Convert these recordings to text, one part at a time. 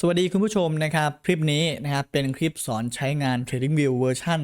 สวัสดีคุณผู้ชมนะครับ คลิปนี้นะครับเป็นคลิปสอนใช้งาน TradingView เวอร์ชัน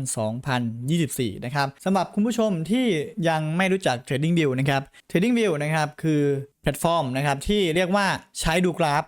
2024 นะครับสำหรับคุณผู้ชมที่ยังไม่รู้จัก TradingView นะครับ TradingView นะครับคือแพลตฟอร์มนะครับที่เรียกว่าใช้ดูกราฟ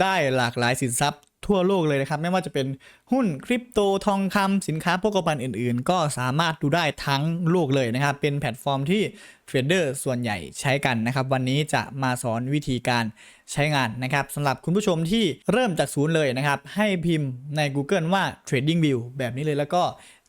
ได้หลากหลายสินทรัพย์ทั่วโลกเลยนะครับ ไม่ว่าจะเป็นหุ้นคริปโตทองคำสินค้าโภคภัณฑ์อื่น ๆ ก็สามารถดูได้ทั้งโลกเลยนะครับ เป็นแพลตฟอร์มที่เทรดเดอร์ส่วนใหญ่ใช้กันนะครับ วันนี้จะมาสอนวิธีการ ใช้งานนะครับสำหรับคุณผู้ชมที่เริ่มจากศูนย์เลยนะครับ ให้พิมพ์ใน Google ว่า TradingView แบบนี้เลยแล้วก็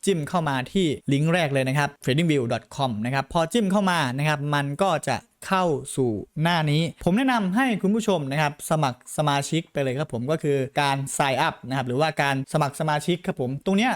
จิ้มเข้ามาที่ลิงก์แรกเลยนะครับ tradingview.com นะครับพอจิ้มเข้ามานะครับมันก็จะเข้าสู่หน้านี้ ผมแนะนำให้คุณผู้ชมนะครับ สมัครสมาชิกไปเลยครับผมก็คือการ sign up นะครับหรือว่าการสมัครสมาชิกครับผม ตรงเนี้ย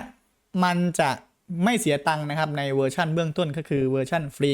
มันจะ ไม่เสียตังค์นะครับในเวอร์ชันเบื้องต้นก็คือเวอร์ชันฟรี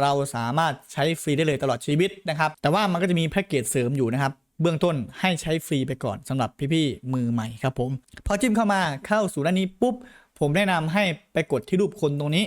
เราสามารถใช้ฟรีได้เลยตลอดชีวิตนะครับแต่ว่ามันก็จะมีแพ็กเกจเสริมอยู่นะครับเบื้องต้นให้ใช้ฟรีไปก่อนสำหรับพี่ๆมือใหม่ครับผม พอจิ้มเข้ามาเข้าสู่ด้านนี้ปุ๊บ ผมแนะนำให้ไปกดที่รูปคนตรงนี้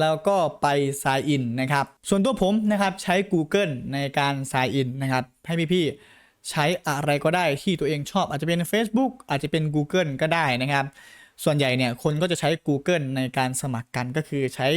แล้วก็ไป sign in นะครับ ส่วนตัวผมนะครับใช้ Google ในการ sign in นะครับให้พี่ๆใช้อะไรก็ได้ที่ตัวเองชอบอาจจะเป็น Facebook อาจจะเป็น Google ก็ได้นะครับ ส่วนใหญ่เนี่ยคนก็จะใช้ Google ในการสมัครกันก็คือใช้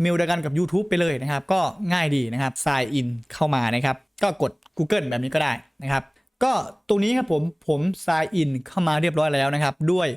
เมลเดียวกันกับ YouTube ไปเลยนะครับ ก็ง่ายดีนะครับ sign in เข้ามานะครับ ก็กด Google แบบนี้ก็ได้นะครับ ก็ตรงนี้ครับผมผม sign in เข้ามาเรียบร้อยแล้วนะครับ ด้วย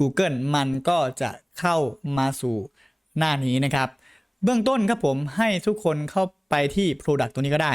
Google มันก็จะเข้ามาสู่หน้านี้นะครับ เบื้องต้นครับผมให้ทุกคนเข้าไปที่ Product ตัวนี้ก็ได้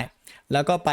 แล้วก็ไป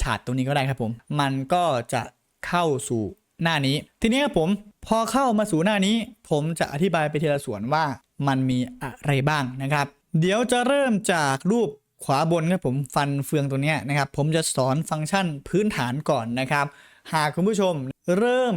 ฉาดตรงนี้ก็ได้ครับผม มันก็จะเข้าสู่หน้านี้ ทีนี้ครับผม พอเข้ามาสู่หน้านี้ ผมจะอธิบายไปทีละส่วนว่ามันมีอะไรบ้างนะครับ เดี๋ยวจะเริ่มจากรูปขวาบนครับผมฟันเฟืองตัวนี้นะครับ ผมจะสอนฟังก์ชันพื้นฐานก่อนนะครับ หากคุณผู้ชมเริ่ม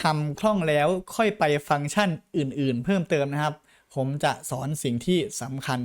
ทำคล่องแล้วค่อยไปฟังก์ชันอื่น ๆ เพิ่มเติมนะครับ ผมจะสอนสิ่งที่สำคัญ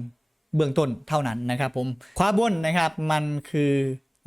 เบื้องต้นเท่านั้นนะครับผมขวาบนนะครับมันคือ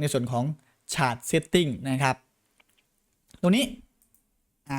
ในส่วนของชาร์ตเซตติ้งนะครับ ตรงนี้อ่า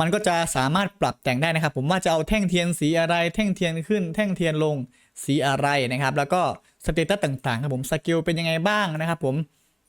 มันก็จะสามารถปรับแต่งได้นะครับ ผมว่าจะเอาแท่งเทียนสีอะไร แท่งเทียนขึ้น แท่งเทียนลงสีอะไรนะครับ แล้วก็สเตตัสต่างๆครับผมสกิลเป็นยังไงบ้างนะครับ ผม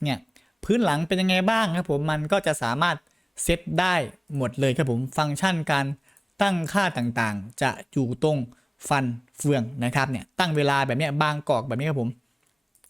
เนี่ยพื้นหลังเป็นยังไงบ้างครับผมมันก็จะสามารถเซตได้หมดเลยครับผมฟังก์ชันการตั้งค่าต่างๆ จะอยู่ตรงฟันเฟืองนะครับเนี่ยตั้งเวลาแบบนี้บางกอกแบบนี้ครับผม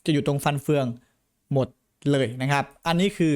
จะอยู่ตรงฟันเฟืองหมดเลยนะครับ อันนี้คือ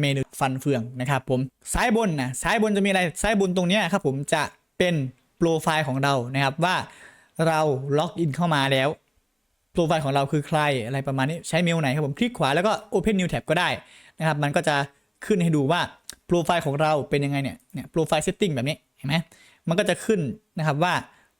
เมนู ฟันเฟืองนะครับผมซ้ายบนนะซ้ายบนจะมีอะไรซ้ายบนตรงนี้ครับผมจะเป็นโปรไฟล์ของเรานะครับว่าเราล็อกอินเข้ามาแล้วโปรไฟล์ของเราคือใครอะไรประมาณนี้ใช้เมลไหนครับผมคลิกขวาแล้วก็ Open New Tab ก็ได้นะครับมันก็จะขึ้นให้ดูว่าโปรไฟล์ของเราเป็นยังไงเนี่ยเนี่ยโปรไฟล์เซตติ้งแบบนี้เห็นไหมมันก็จะขึ้นนะครับว่า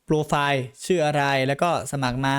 โปรไฟล์ชื่ออะไรแล้วก็สมัครมา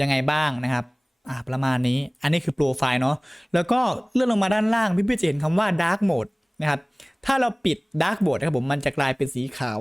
ยังไงบ้างนะครับ อ่าประมาณนี้ อันนี้คือโปรไฟล์เนาะ แล้วก็เลื่อนลงมาด้านล่างพี่ๆจะเห็นคำว่า Dark Mode นะครับ ถ้าเราปิด Dark Mode นะครับผม มันจะกลายเป็นสีขาว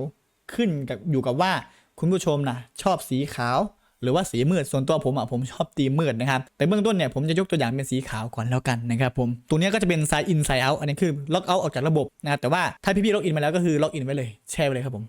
ขึ้นกับอยู่กับว่าคุณผู้ชมนะชอบสีขาว หรือว่าสีมืด ส่วนตัวผมอะผมชอบตีมืดนะครับ แต่เบื้องต้นเนี่ยผมจะยกตัวอย่างเป็นสีขาวก่อนแล้วกันนะครับผม ตัวนี้ก็จะเป็น sign in sign out อันนี้คือล็อกเอาออกจากระบบนะครับแต่ว่าถ้าพี่ๆล็อกอินมาแล้วก็คือล็อกอินไว้เลย แช่ไว้เลยครับผม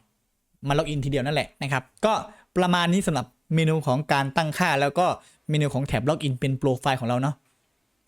มันล็อกอินทีเดียวนั่นแหละนะครับ ก็ประมาณนี้สำหรับเมนูของการตั้งค่าแล้วก็ เมนูของแท็บล็อกอินเป็นโปรไฟล์ของเราเนาะ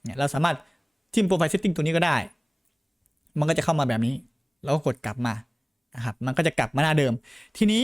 เนี่ยเราสามารถจิ้มโปรไฟล์เซตติ้งตัวนี้ก็ได้ มันก็จะเข้ามาแบบนี้แล้วก็กดกลับมานะครับมันก็จะกลับมาหน้าเดิม ทีนี้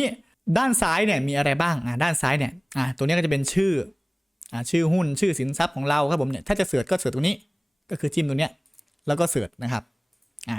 ด้านซ้ายเนี่ยมีอะไรบ้างอ่าด้านซ้ายเนี่ยอ่าตัวนี้ก็จะเป็นชื่ออ่าชื่อหุ้นชื่อสินทรัพย์ของเราครับผมเนี่ยถ้าจะเสิร์ชก็เสิร์ชตรงนี้ ก็คือจิ้มตัวเนี้ยแล้วก็เสิร์ชนะครับ อ่า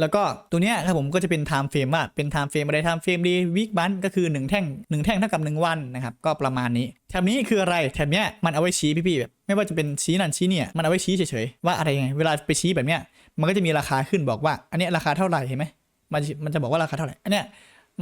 แล้วก็ตัวเนี้ยครับผมก็จะเป็น time frame ว่าเป็น time frame อะไร time frame ดี week month ก็คือ 1 แท่ง 1 แท่งเท่ากับ 1 วันนะครับ ก็ประมาณนี้ แถบนี้คืออะไร แถบเนี้ยมันเอาไว้ชี้พี่ๆแบบไม่ว่าจะเป็นชี้นั่นชี้เนี่ยมันเอาไว้ชี้เฉยๆว่าอะไรยังไงเวลาไปชี้แบบเนี้ยมันก็จะมีราคาขึ้นบอกว่า อันเนี้ยราคาเท่าไหร่เห็นไหมมันมันจะบอกว่าราคาเท่าไหร่อันเนี้ย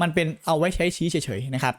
มันเป็นเอาไว้ใช้ชี้เฉยๆนะครับ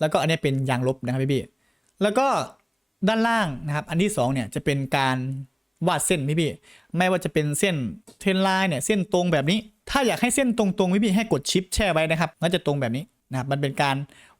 แล้วก็อันนี้เป็นยางลบนะครับพี่ๆแล้วก็ด้านล่างนะครับ อันที่2เนี่ยจะเป็นการ วาดเส้นพี่ๆไม่ว่าจะเป็นเส้นเทรนไลน์เนี่ยเส้นตรงแบบนี้ ถ้าอยากให้เส้นตรงๆพี่ๆให้กดชิปแช่ไว้นะครับมันจะตรงแบบนี้นะครับมันเป็นการ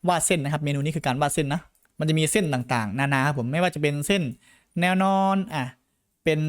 วาดเส้นนะครับ เมนูนี้คือการวาดเส้นนะมันจะมีเส้นต่างๆ นานาครับผมไม่ว่าจะเป็นเส้นแนวนอนอะเป็น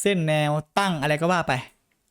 เส้นแนวตั้งอะไรก็ว่าไป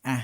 อะ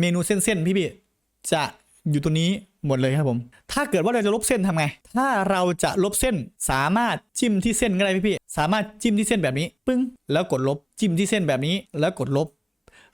เมนูเส้นๆพี่ๆจะอยู่ตัวนี้ หมดเลยครับผม ถ้าเกิดว่าเราจะลบเส้นทำไง ถ้าเราจะลบเส้นสามารถจิ้มที่เส้นก็ได้พี่ๆสามารถจิ้มที่เส้นแบบนี้ ปึ้ง แล้วกดลบ จิ้มที่เส้นแบบนี้ แล้วกดลบ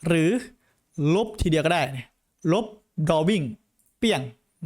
หรือลบทีเดียวก็ได้ ลบ drawing เปี้ยง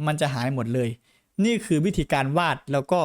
มันจะหายหมดเลย นี่คือวิธีการวาดแล้วก็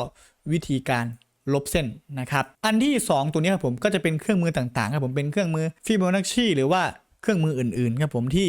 วิธีการลบเส้นนะครับ อันที่ 2 ตัวนี้ครับผมก็จะเป็นเครื่องมือต่างๆครับผม เป็นเครื่องมือฟิโบนัชชีหรือว่าเครื่องมืออื่นๆครับผมที่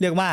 เรียกว่า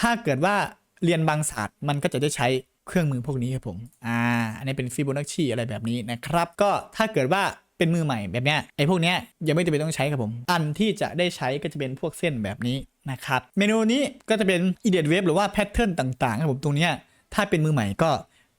ถ้าเกิดว่า เรียนบางศาสตร์มันก็จะได้ใช้เครื่องมือพวกนี้ครับผม อ่า อันนี้เป็นฟิโบนัชชีอะไรแบบนี้นะครับ ก็ถ้าเกิดว่าเป็นมือใหม่แบบเนี้ย ไอ้พวกเนี้ยยังไม่จำเป็นต้องใช้ครับผม อันที่จะได้ใช้ก็จะเป็นพวกเส้นแบบนี้นะครับ เมนูนี้ก็จะเป็น i d e a t Wave หรือว่าแพทเทิร์นต่างๆครับผม ตรงเนี้ยถ้าเป็นมือใหม่ก็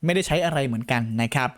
ไม่ได้ใช้อะไรเหมือนกันนะครับ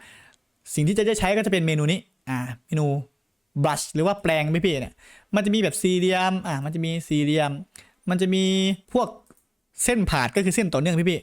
สิ่งที่จะได้ใช้ก็จะเป็นเมนูนี้ อ่า เมนู brush หรือว่าแปลงพี่พี่เนี่ย มันจะมีแบบสี่เหลี่ยม อ่า มันจะมีสี่เหลี่ยม มันจะมีพวก เส้นผ่าดก็คือเส้นต่อเนื่องพี่พี่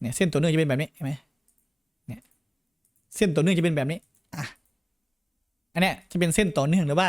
เนี่ยเส้นต่อเนื่องจะเป็นแบบนี้เห็นไหมเนี่ยเส้นต่อเนื่องจะเป็นแบบนี้อะอันเนี้ยจะเป็นเส้นต่อเนื่องหรือว่า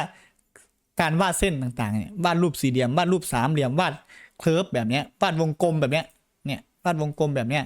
การวาดเส้นต่างๆเนี่ยวาดรูปสี่เหลี่ยมวาดรูปสามเหลี่ยมวาดเคิร์ฟแบบเนี้ยวาดวงกลมแบบเนี้ยเนี่ยวาดวงกลมแบบเนี้ย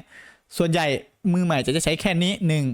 ส่วนใหญ่มือใหม่จะใช้แค่นี้หนึ่ง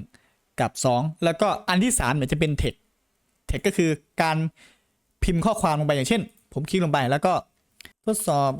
กับ 2 แล้วก็อันที่3เนี่ยจะเป็น text text ก็คือการพิมพ์ข้อความลงไปอย่างเช่น ผมคลิกลงไปแล้วก็ทดสอบ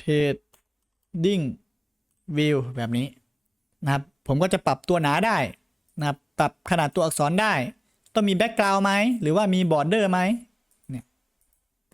trading view แบบนี้นะครับ ผมก็จะปรับตัวหนาได้นะครับ ปรับขนาดตัวอักษรได้ ต้องมีแบ็กกราวด์ไหม หรือว่ามีบอร์เดอร์ไหมเนี่ย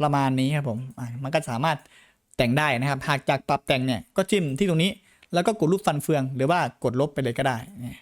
ประมาณนี้ครับผมมันก็สามารถแต่งได้นะครับ หากจากปรับแต่งเนี่ยก็จิ้มที่ตรงนี้ แล้วก็กดรูปฟันเฟือง หรือว่ากดลบไปเลยก็ได้เนี่ย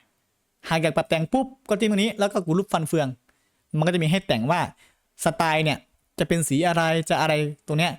หากอยากปรับแต่งปุ๊บก็จิ้มตรงนี้ แล้วก็กดรูปฟันเฟือง มันก็จะมีให้แต่งว่าสไตล์เนี่ยจะเป็นสีอะไรจะอะไรตรงเนี้ย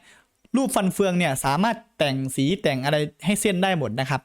รูปฟันเฟืองเนี่ยสามารถแต่งสีแต่งอะไรให้เส้นได้หมดนะครับ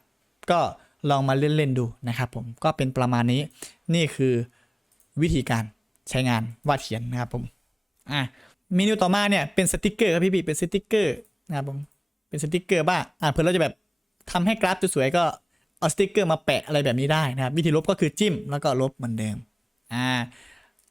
ก็ลองมาเล่นๆดูนะครับผมก็เป็นประมาณนี้นี่คือวิธีการใช้งานวาดเขียนนะครับผมอะเมนูต่อมาเนี่ยเป็นสติกเกอร์ครับพี่พี่เป็นสติกเกอร์นะครับผมเป็นสติกเกอร์บ้างอะเพื่อเราจะแบบทำให้กราฟสวยๆก็เอาสติกเกอร์มาแปะอะไรแบบนี้ได้นะครับ วิธีลบก็คือจิ้มแล้วก็ลบเหมือนเดิมอ่า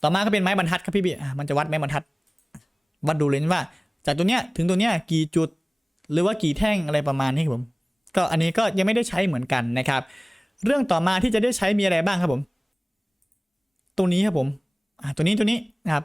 ต่อมาก็เป็นไม้บรรทัดครับพี่พี่อ่ามันจะวัดไม้บรรทัดวัดดูเลยว่า จากตัวเนี้ยถึงตัวเนี้ยกี่จุด หรือว่ากี่แท่งอะไรประมาณนี้ครับผม ก็อันนี้ก็ยังไม่ได้ใช้เหมือนกันนะครับ เรื่องต่อมาที่จะได้ใช้มีอะไรบ้างครับผม ตัวนี้ครับผมตัวนี้ตัวนี้นะครับ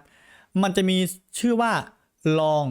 มันจะมีชื่อว่า long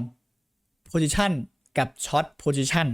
position กับ short position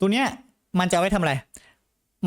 ตัวเนี้ยมันจะเอาไว้ทำอะไร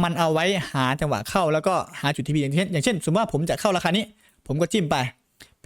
มันเอาไว้หาจังหวะเข้าแล้วก็หาจุดที่พีอย่างเช่นอย่างเช่น สมมติว่าผมจะเข้าราคานี้ ผมก็จิ้มไป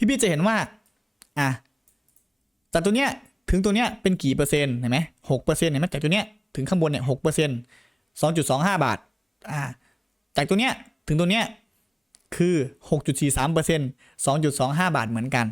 พี่ๆจะเห็นว่า อะจากตัวเนี้ย ถึงตัวเนี้ยเป็นกี่เปอร์เซ็นต์เห็นไหมหกเปอร์เซ็นต์เห็นไหมจากตัวเนี้ยถึงข้างบนเนี่ยหกเปอร์เซ็นต์สองจุดสองห้าบาทอ่าจากตัวเนี้ยถึงตัวเนี้ยคือหกจุดสี่สามเปอร์เซ็นต์สองจุดสองห้าบาทเหมือนกัน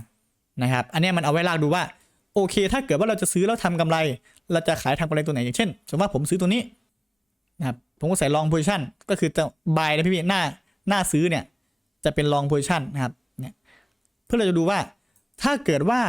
นะครับอันนี้มันเอาไว้ลากดูว่าโอเค ถ้าเกิดว่าเราจะซื้อแล้วทำกำไร เราจะขายทำกำไรตัวไหนอย่างเช่น สมมติว่าผมซื้อตัวนี้นะครับผมก็ใส่ long position ก็คือจะ buy นะพี่ๆหน้าหน้าซื้อเนี่ยจะเป็น long position นะครับเนี่ยเพื่อเราจะดูว่าถ้าเกิดว่า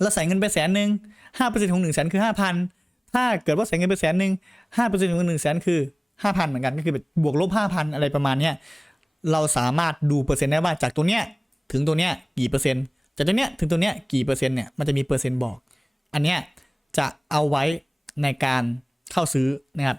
เราใส่เงินไปแสนหนึ่งห้าเปอร์เซ็นต์ของหนึ่งแสนคือห้าพันถ้าเกิดว่าใส่เงินไปแสนหนึ่งห้าเปอร์เซ็นต์ของหนึ่งแสนคือห้าพันเหมือนกันก็คือบวกลบห้าพันอะไรประมาณเนี้ยเราสามารถดูเปอร์เซ็นต์ได้ว่าจากตัวเนี้ยถึงตัวเนี้ยกี่เปอร์เซ็นต์จากตัวเนี้ยถึงตัวเนี้ยกี่เปอร์เซ็นต์เนี่ยมันจะมีเปอร์เซ็นต์บอก อันเนี้ยจะเอาไว้ในการเข้าซื้อนะครับ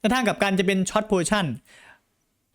ในทางกับการจะเป็นช็อตโพ i ชั่น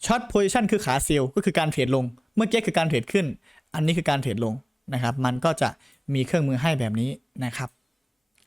ช็อตโพ i ชั่นคือขาเซลล์ก็คือการเทรดลง เมื่อกี้คือการเทรดขึ้น อันนี้คือการเทรดลงนะครับ มันก็จะ มีเครื่องมือให้แบบนี้นะครับ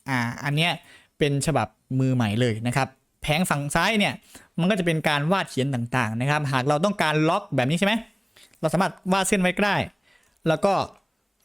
อ่าอันเนี้ยเป็นฉบับมือใหม่เลยนะครับแผงฝั่งซ้ายเนี่ยมันก็จะเป็นการวาดเขียนต่างๆนะครับ หากเราต้องการล็อกแบบนี้ใช่ไหมเราสามารถวาดเส้นไว้ก็ได้ แล้วก็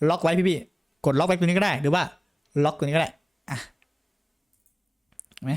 ล็อกไว้พี่ๆกดล็อกไว้ตรงนี้ก็ได้ หรือว่าล็อกตรงนี้ก็ได้อะเห็นไหม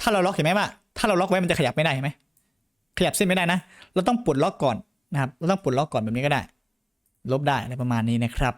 ถ้าเราล็อกเห็นไหมว่า ถ้าเราล็อกไว้มันจะขยับไม่ได้เห็นไหมขยับเส้นไม่ได้นะ เราต้องปลดล็อกก่อนนะครับ เราต้องปลดล็อกก่อนแบบนี้ก็ได้ ลบได้อะไรประมาณนี้นะครับ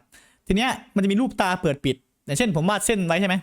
ทีเนี้ยมันจะมีรูปตาเปิดปิดอย่างเช่นผมวาดเส้นไว้ใช่ไหม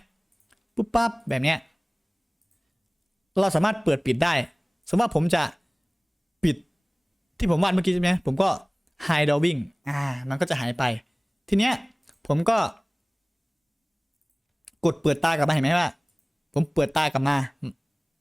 ปุ๊บปั๊บแบบเนี้ยเราสามารถเปิดปิดได้ สมมติว่าผมจะปิดที่ผมวาดเมื่อกี้ใช่ไหมผมก็ hide drawing อ่า มันก็จะหายไป ทีเนี้ยผมก็ กดเปิดตากลับมาเห็นไหมว่า ผมเปิดตากลับมา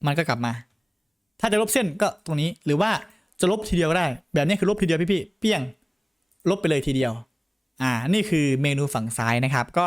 มันก็กลับมา ถ้าจะลบเส้นก็ตรงนี้ หรือว่าจะลบทีเดียวก็ได้ แบบนี้คือลบทีเดียวพี่ๆเปี้ยง ลบไปเลยทีเดียว อ่านี่คือเมนูฝั่งซ้ายนะครับ ก็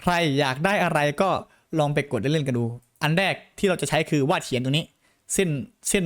ใครอยากได้อะไรก็ลองไปกดเล่นๆกันดู อันแรกที่เราจะใช้คือวาดเขียนตรงนี้ เส้นเส้น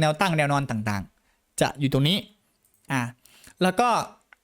แนวตั้งแนวนอนต่างๆ จะอยู่ตรงนี้อ่าแล้วก็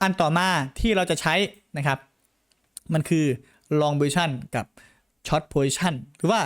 อันต่อมาที่เราจะใช้นะครับ มันคือ long version กับ short position หรือว่า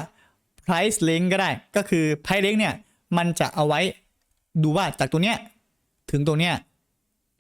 price range ก็ได้ ก็คือ price range เนี่ย มันจะเอาไว้ดูว่าจากตัวเนี้ยถึงตัวเนี้ย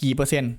กี่เปอร์เซ็นต์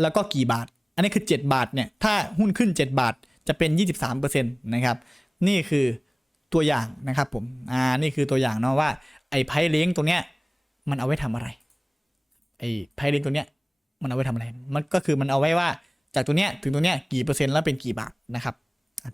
แล้วก็กี่บาท อันนี้คือ 7 บาทเนี่ยถ้าหุ้นขึ้น 7 บาทจะเป็น 23%นะครับนี่คือตัวอย่างนะครับผมอ่านี่คือตัวอย่างเนาะว่าไอ้ไพ่เลี้ยงตัวเนี้ยมันเอาไว้ทำอะไรไอ้ไพ่เลี้ยงตัวเนี้ยมันเอาไว้ทำอะไร มันก็คือมันเอาไว้ว่าจากตัวเนี้ยถึงตัวเนี้ยกี่เปอร์เซ็นต์แล้วเป็นกี่บาทนะครับ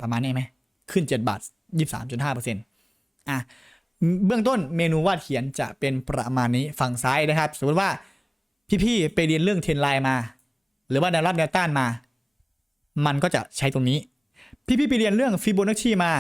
ประมาณนี้ไหมขึ้น 7 บาท 23.5%อะเบื้องต้นเมนูวาดเขียนจะเป็นประมาณนี้ฝั่งซ้ายนะครับ สมมติว่าพี่ๆไปเรียนเรื่องเทรนไลน์มา หรือว่าแนวรับแนวต้านมา มันก็จะใช้ตรงนี้ พี่ๆไปเรียนเรื่องฟิโบนัชชีมา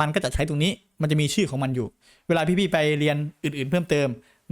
มันก็จะใช้ตรงนี้ มันจะมีชื่อของมันอยู่ เวลาพี่ๆไปเรียนอื่น ๆ เพิ่มเติม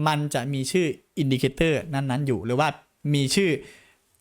มันจะมีชื่ออินดิเคเตอร์นั้นๆอยู่ หรือว่ามีชื่อ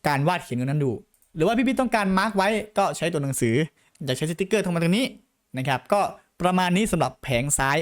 การวาดเขียนตรงนั้นอยู่ หรือว่าพี่ๆต้องการมาร์กไว้ก็ใช้ตัวหนังสือ อยากใช้สติกเกอร์ตรงมาตรงนี้นะครับ ก็ประมาณนี้สำหรับแผงซ้าย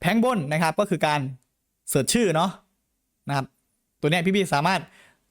แผงบนนะครับก็คือการเสิร์ชชื่อเนาะนะครับ ตัวนี้พี่ๆสามารถ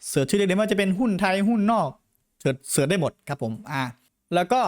เสิร์ชชื่อได้เลยว่าจะเป็นหุ้นไทยหุ้นนอกเสิร์ชเสิร์ชได้หมดครับผมอ่าแล้วก็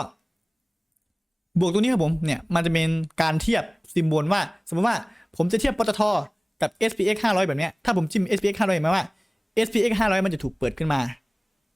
บวกตัวนี้ครับผมเนี่ยมันจะเป็นการเทียบซิมโบลว่า สมมติว่าผมจะเทียบปตทกับ SPX 500 แบบเนี้ยถ้าผมจิ้ม SPX 500เห็นไหมว่า SPX 500 มันจะถูกเปิดขึ้นมา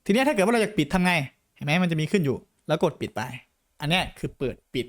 ทีนี้ถ้าเกิดว่าเราอยากปิดทำไง เห็นไหมมันจะมีขึ้นอยู่ แล้วกดปิดไป อันนี้คือเปิดปิด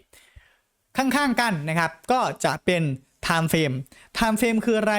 ข้างๆกันนะครับ ก็จะเป็น time frame time frame คืออะไร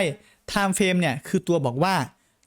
time frame เนี่ยคือตัวบอกว่า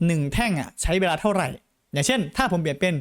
1 แท่งอะใช้เวลาเท่าไหร่ อย่างเช่น ถ้าผมเปลี่ยนเป็น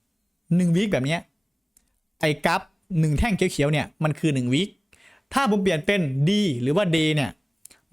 1วีคแบบนี้ไอ้กราฟหนึ่งแท่งเขียวๆเนี่ยมันคือ1วีคถ้าผมเปลี่ยนเป็น D หรือว่า day เนี่ย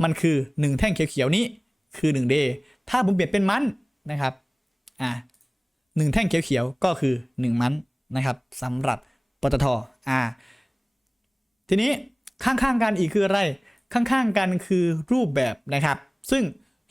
มันคือ 1 แท่งเขียวๆนี้คือ1 day ถ้าผมเปลี่ยนเป็นมันนะครับอ่าหนึ่งแท่งเขียวๆก็คือ 1 มันนะครับสำหรับปตทอ่าทีนี้ข้างๆกันอีกคืออะไร ข้างๆกันคือรูปแบบนะครับ ซึ่ง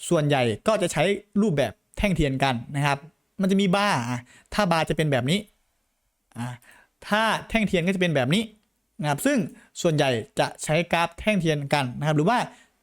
ส่วนใหญ่ก็จะใช้รูปแบบแท่งเทียนกันนะครับ มันจะมีบาร์ถ้าบาร์จะเป็นแบบนี้ ถ้าแท่งเทียนก็จะเป็นแบบนี้นะครับ ซึ่งส่วนใหญ่จะใช้กราฟแท่งเทียนกันนะครับ หรือว่า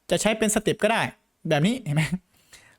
จะใช้เป็นสเต็ปก็ได้แบบนี้เห็นไหม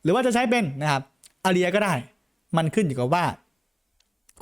หรือว่าจะใช้เป็นนะครับอาเรียก็ได้ มันขึ้นอยู่กับว่า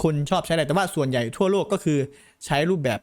คนชอบใช้อะไรแต่ว่าส่วนใหญ่ทั่วโลกก็คือใช้รูปแบบ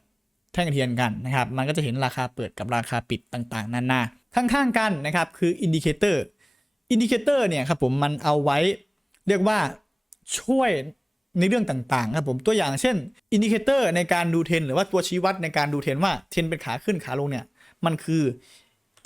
แท่งเทียนกันนะครับ มันก็จะเห็นราคาเปิดกับราคาปิดต่างๆนานาข้างๆกันนะครับคืออินดิเคเตอร์ อินดิเคเตอร์เนี่ยครับผมมันเอาไว้เรียกว่าช่วยในเรื่องต่างๆครับผมตัวอย่างเช่นอินดิเคเตอร์ในการดูเทรนหรือว่าตัวชี้วัดในการดูเทรนว่าเทรนเป็นขาขึ้นขาลงเนี่ยมันคือ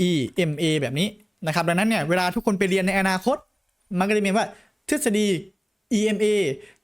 EMA แบบนี้นะครับดังนั้นเนี่ยเวลาทุกคนไปเรียนในอนาคต มันก็จะมีว่าทฤษฎี EMA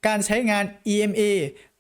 การใช้งาน EMA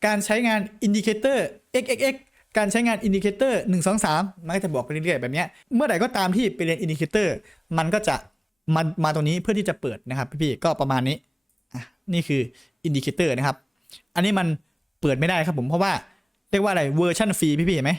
การใช้งานอินดิเคเตอร์ XXX การใช้งานอินดิเคเตอร์1 2 3 มันก็จะบอกไปเรื่อยๆแบบนี้ เมื่อไหร่ก็ตามที่ไปเรียนอินดิเคเตอร์มันก็จะ มามาตรงนี้เพื่อที่จะเปิดนะครับพี่ๆก็ประมาณนี้อะนี่คืออินดิเคเตอร์นะครับ อันนี้มันเปิดไม่ได้ครับผมเพราะว่าเรียกว่าอะไรเวอร์ชันฟรีพี่ๆเห็นไหม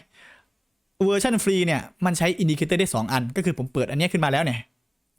เวอร์ชันฟรีเนี่ยมันใช้อินดิเคเตอร์ได้ 2 อัน ก็คือผมเปิดอันนี้ขึ้นมาแล้วเนี่ย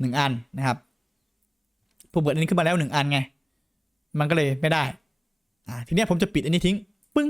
หนึ่งอันนะครับผมเปิดอันนี้ขึ้นมาแล้วหนึ่งอันไง มันก็เลยไม่ได้อ่าทีเนี้ยผมจะปิดอันนี้ทิ้งปึ้ง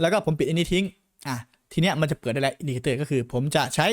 แล้วก็ผมปิดอันนี้ทิ้งอ่าทีเนี้ยมันจะเปิดได้แล้วอินดิเคเตอร์ก็คือ ผมจะใช้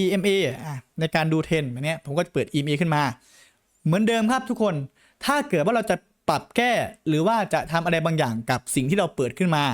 EMA ในการดูเทรนด์แบบเนี้ยผมก็จะเปิด EMA ขึ้นมา เหมือนเดิมครับทุกคน ถ้าเกิดว่าเราจะปรับแก้หรือว่าจะทำอะไรบางอย่างกับสิ่งที่เราเปิดขึ้นมา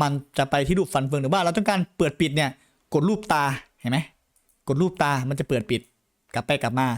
มันจะไปที่รูปฟันเฟืองหรือว่าเราต้องการเปิดปิดเนี่ยกดรูปตาเห็นไหมกดรูปตามันจะเปิดปิดกลับไปกลับมา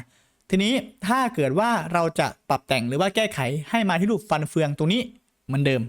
ทีนี้ถ้าเกิดว่าเราจะปรับแต่งหรือว่าแก้ไขให้มาที่รูปฟันเฟืองตรงนี้เหมือนเดิม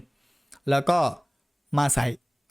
แล้วก็มาใส่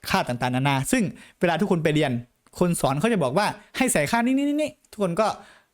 ค่าต่างๆนานา ซึ่งเวลาทุกคนไปเรียน คนสอนเขาจะบอกว่าให้ใส่ค่านี้นี่นี่ทุกคนก็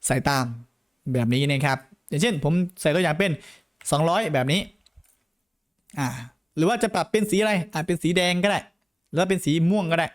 ใส่ตามแบบนี้นะครับ อย่างเช่น ผมใส่ตัวอย่างเป็น 200 แบบนี้อ่าหรือว่าจะปรับเป็นสีอะไรอ่าเป็นสีแดงก็ได้ หรือว่าเป็นสีม่วงก็ได้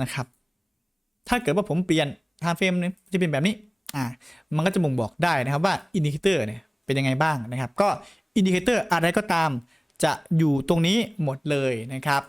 นะครับ ถ้าเกิดว่าผมเปลี่ยนไทม์เฟรมจะเป็นแบบนี้อ่ามันก็จะบ่งบอกได้นะครับว่าอินดิเคเตอร์เนี่ยเป็นยังไงบ้างนะครับ ก็อินดิเคเตอร์อะไรก็ตามจะอยู่ตรงนี้หมดเลยนะครับ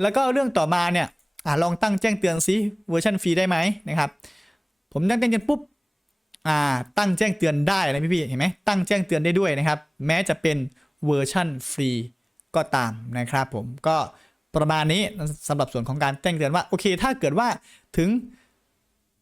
แล้วก็เรื่องต่อมาเนี่ย อ่าลองตั้งแจ้งเตือนซิเวอร์ชันฟรีได้ไหมนะครับ ผมตั้งแจ้งเตือนปุ๊บอ่าตั้งแจ้งเตือนได้นะพี่ๆเห็นไหมตั้งแจ้งเตือนได้ด้วยนะครับ แม้จะเป็นเวอร์ชันฟรีก็ตามนะครับ ผมก็ประมาณนี้สำหรับส่วนของการแจ้งเตือนว่าโอเค ถ้าเกิดว่าถึง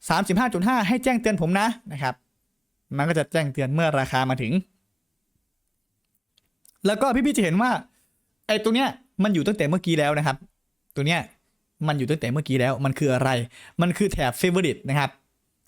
35.5 ให้แจ้งเตือนผมนะนะครับ มันก็จะแจ้งเตือนเมื่อราคามาถึง แล้วก็พี่ๆจะเห็นว่าไอ้ตรงเนี้ยมันอยู่ตั้งแต่เมื่อกี้แล้วนะครับ ตัวเนี้ย มันอยู่ตั้งแต่เมื่อกี้แล้ว มันคืออะไร มันคือแถบ favorite นะครับ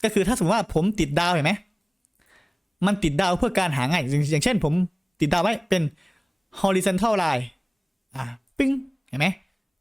ก็คือถ้าสมมติว่าผมติดดาวเห็นไหม มันติดดาวเพื่อการหาง่าย อย่างอย่างเช่น ผมติดดาวไว้เป็น horizontal line อ่าปิ้งเห็นไหม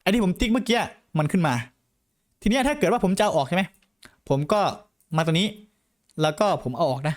ไอ้ที่ผมติ๊กเมื่อกี้มันขึ้นมา ทีนี้ถ้าเกิดว่าผมจะเอาออกใช่ไหม ผมก็มาตัวนี้ แล้วก็ผมเอาออกนะ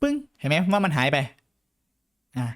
ปึ้ง เห็นไหมว่ามันหายไป อ่า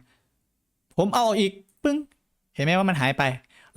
ผมเอาออกอีก ปึ้ง เห็นไหมว่ามันหายไป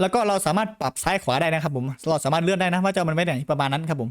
แล้วก็เราสามารถปรับซ้ายขวาได้นะครับผมเราสามารถเลื่อนได้นะว่าจะเอามันไว้ไหนประมาณนั้นครับผม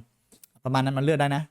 ประมาณนั้นมันเลื่อนได้นะ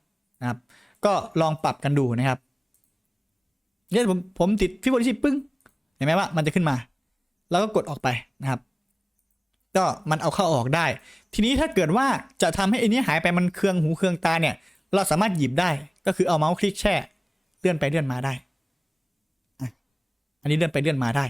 นะครับ ก็ลองปรับกันดูนะครับเนี่ยผมผมติดฟิบโบนัชชีปึ้งเห็นไหมว่ามันจะขึ้นมา แล้วก็กดออกไปนะครับ ก็มันเอาเข้าออกได้ ทีนี้ถ้าเกิดว่าจะทำให้อ้นี้หายไปมันเครื่องหูเครื่องตาเนี่ย เราสามารถหยิบได้ก็คือเอาเมาส์คลิกแช่เลื่อนไปเลื่อนมาได้ อันนี้เลื่อนไปเลื่อนมาได้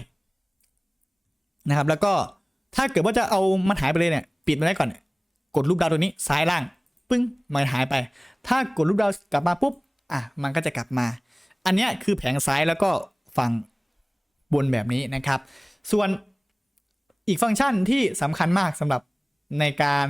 นะครับ แล้วก็ ถ้าเกิดว่าจะเอามันหายไปเลยเนี่ย ปิดมันไว้ก่อน กดรูปดาวตัวนี้ซ้ายล่าง ปึ้ง มันหายไป ถ้ากดรูปดาวกลับมาปุ๊บ อะ มันก็จะกลับมา อันนี้คือแผงซ้ายแล้วก็ฝั่งบนแบบนี้นะครับ ส่วนอีกฟังก์ชันที่สำคัญมากสำหรับในการ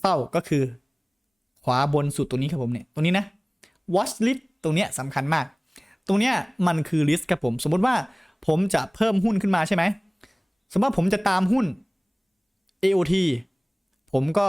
เฝ้าก็คือ ขวาบนสุดตรงนี้ครับผมเนี่ย ตรงนี้นะ watch list ตรงเนี้ยสำคัญมาก ตรงเนี้ยมันคือ list ครับผม สมมติว่าผมจะเพิ่มหุ้นขึ้นมาใช่ไหม สมมติผมจะตามหุ้น AOT ผมก็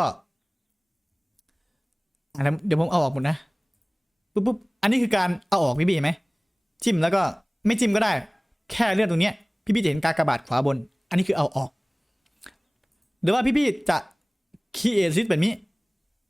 อะเดี๋ยวผมเอาออกหมดนะปุ๊บปุ๊บอันนี้คือการเอาออกพี่บี้เห็นไหมจิ้มแล้วก็ไม่จิ้มก็ได้ แค่เลื่อนตรงเนี้ยพี่บี้จะเห็นกากระบาทขวาบน อันนี้คือเอาออก หรือว่าพี่บี้จะ create list แบบนี้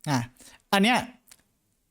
อะอันเนี้ย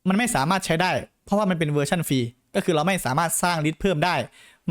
มันไม่สามารถใช้ได้ เพราะว่ามันเป็นเวอร์ชันฟรีก็คือเราไม่สามารถสร้างลิสต์เพิ่มได้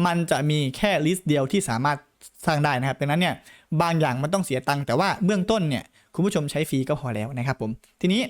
มันจะมีแค่ลิสต์เดียวที่สามารถสร้างได้นะครับดังนั้นเนี่ยบางอย่างมันต้องเสียตังค์แต่ว่าเบื้องต้นเนี่ยคุณผู้ชมใช้ฟรีก็พอแล้วนะครับผมทีนี้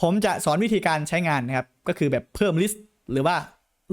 ผมจะสอนวิธีการใช้งานนะครับ ก็คือแบบเพิ่มลิสต์หรือว่า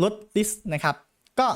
ลดลิสต์นะครับ ก็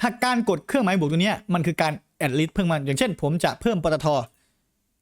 ถ้าการกดเครื่องหมายบวกตัวเนี้ยมันคือการแอดลิสต์เพิ่มมัน อย่างเช่น ผมจะเพิ่มปตท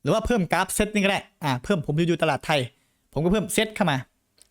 หรือว่าเพิ่มกราฟเซตนี่ก็ได้อ่าเพิ่มผมอยู่ตลาดไทย ผมก็เพิ่มเซตเข้ามา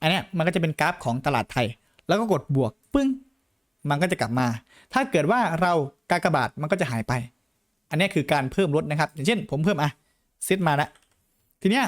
อันเนี้ยมันก็จะเป็นกราฟของตลาดไทย แล้วก็กดบวกปึ้ง มันก็จะกลับมา ถ้าเกิดว่าเรากากบาทมันก็จะหายไป อันนี้คือการเพิ่มลดนะครับ อย่างเช่น ผมเพิ่มอะเซตมาล้วทีเนี้ย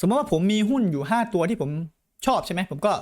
สมมติว่าผมมีหุ้นอยู่ 5 ตัวที่ผมชอบใช่ไหมผมก็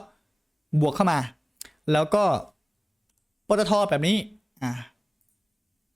บวกเข้ามา แล้วก็ปตทแบบนี้อ่า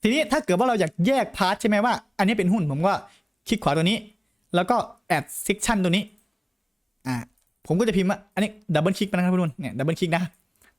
ทีนี้ถ้าเกิดว่าเราอยากแยกพาร์ทใช่ไหมว่า อันนี้เป็นหุ้นผมก็คลิกขวาตัวนี้ แล้วก็ add section ตัวนี้อ่าผมก็จะพิมพ์ว่าอันนี้ดับเบิลคลิกไปนะครับทุกคนเนี่ยดับเบิลคลิกนะ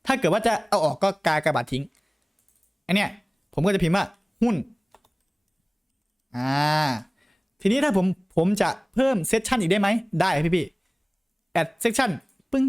ถ้าเกิดว่าจะเอาออกก็กากระบาดทิ้ง อันเนี้ยผมก็จะพิมพ์ว่าหุ้น อ่า ทีนี้ถ้าผมผมจะเพิ่มเซสชันอีกได้ไหม ได้พี่พี่ add section ปึ้ง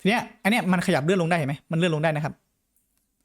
ทีเนี้ยอันเนี้ยมันขยับเลื่อนลงได้เห็นไหมมันเลื่อนลงได้นะครับ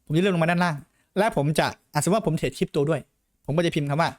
ผมจะเลื่อนลงมาด้านล่าง และผมจะอะสมมติว่าผมเทรดคริปโตด้วย ผมก็จะพิมพ์คำว่า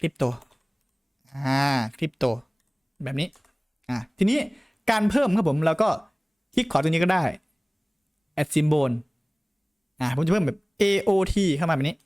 คริปโต อ่า คริปโต แบบนี้ อ่า ทีนี้การเพิ่มครับผม เราก็คลิกขวาตรงนี้ก็ได้ add symbol อ่าผมจะเพิ่มแบบ AOT เข้ามาแบบนี้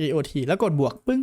AOT แล้วกดบวกปึ้ง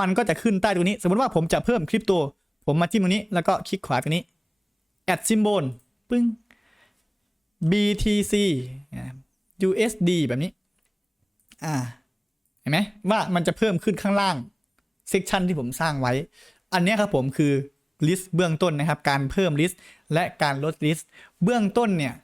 มันก็จะขึ้นใต้ตรงนี้ สมมติว่าผมจะเพิ่มคริปโต ผมมาจิ้มตรงนี้ แล้วก็คลิกขวาตรงนี้ add symbol ปึ้ง BTC USD แบบนี้ อ่า เห็นไหมว่ามันจะเพิ่มขึ้นข้างล่าง เซกชันที่ผมสร้างไว้ อันนี้ครับผมคือลิสต์เบื้องต้นนะครับ การเพิ่มลิสต์และการลดลิสต์เบื้องต้นเนี่ย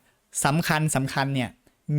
สำคัญสำคัญเนี่ย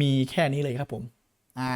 มีแค่นี้เลยครับผมอ่า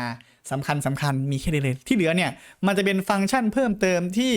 สำคัญสำคัญมีแค่นี้เลย ที่เหลือเนี่ยมันจะเป็นฟังก์ชันเพิ่มเติมที่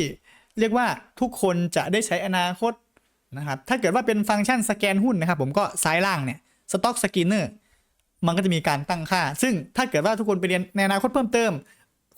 เรียกว่าทุกคนจะได้ใช้อนาคตนะครับถ้าเกิดว่าเป็นฟังก์ชันสแกนหุ้นนะครับผมก็ซ้ายล่างเนี่ยสต็อกสกินเนอร์มันก็จะมีการตั้งค่า ซึ่งถ้าเกิดว่าทุกคนไปเรียนในอนาคตเพิ่มเติม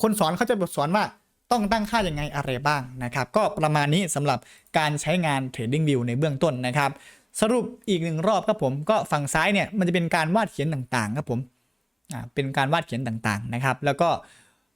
คนสอนเขาจะบทสอนว่าต้องตั้งค่ายังไงอะไรบ้างนะครับ ก็ประมาณนี้สำหรับการใช้งาน Trading View ในเบื้องต้นนะครับ สรุปอีกหนึ่งรอบครับผมก็ฝั่งซ้ายเนี่ยมันจะเป็นการวาดเขียนต่างๆครับผมอ่าเป็นการวาดเขียนต่างๆนะครับ แล้วก็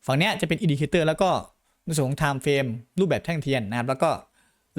ฝั่งเนี้ยจะเป็นอินดิเคเตอร์แล้วก็ในส่วนของ time frame รูปแบบแท่งเทียนนะครับ แล้วก็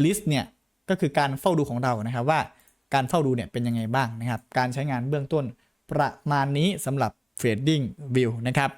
list เนี่ยก็คือการเฝ้าดูของเรานะครับว่าการเฝ้าดูเนี่ยเป็นยังไงบ้างนะครับ การใช้งานเบื้องต้นประมาณนี้สำหรับ Trading View นะครับ